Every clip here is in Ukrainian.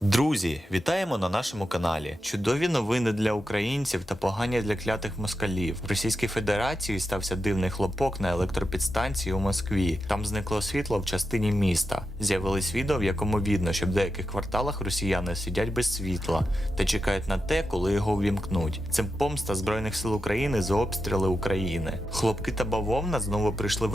Друзі, вітаємо на нашому каналі. Чудові новини для українців та погані для клятих москалів. В Російській Федерації стався дивний хлопок на електропідстанції у Москві. Там зникло світло в частині міста. З'явилось відео, в якому видно, що в деяких кварталах росіяни сидять без світла та чекають на те, коли його увімкнуть. Це помста Збройних сил України за обстріли України. Хлопки та бавовна знову прийшли в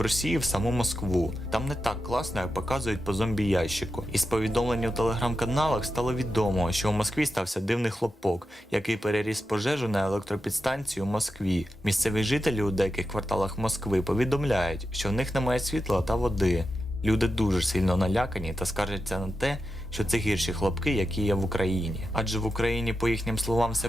Росію в саму Москву. Там не так класно, як показують по зомбі ящику. Із повідомлень у телеграм-каналах стало відомо, що у Москві стався дивний хлопок, який переріс пожежу на електропідстанції у Москві. Місцеві жителі у деяких кварталах Москви повідомляють, що в них немає світла та води. Люди дуже сильно налякані та скаржаться на те, що це гірші хлопки, які є в Україні. Адже в Україні, по їхнім словам, все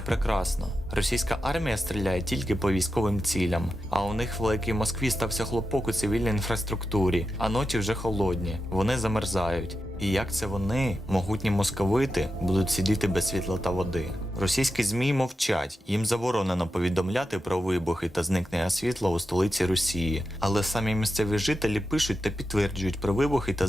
прекрасно. Російська армія стріляє тільки по військовим цілям, а у них в великій Москві стався хлопок у цивільній інфраструктурі, а ночі вже холодні, вони замерзають. І як це вони, могутні московити, будуть сидіти без світла та води? Російські змі мовчать, їм заборонено повідомляти про вибухи та зникнення світла у столиці Росії. Але самі місцеві жителі пишуть та підтверджують про вибухи та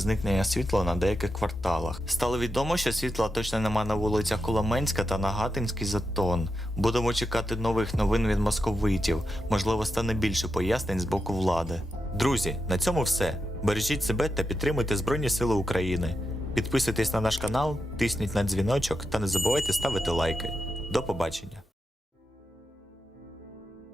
зникнення світла на деяких кварталах. Стало відомо, що світла точно нема на вулицях Коломенська та на Гатинський затон. Будемо чекати нових новин від московитів. Можливо, стане більше пояснень з боку влади. Друзі, на цьому все. Бережіть себе та підтримуйте Збройні Сили України. Підписуйтесь на наш канал, тисніть на дзвіночок та не забувайте ставити лайки. До побачення!